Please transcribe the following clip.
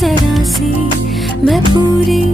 जरा सी मैं पूरी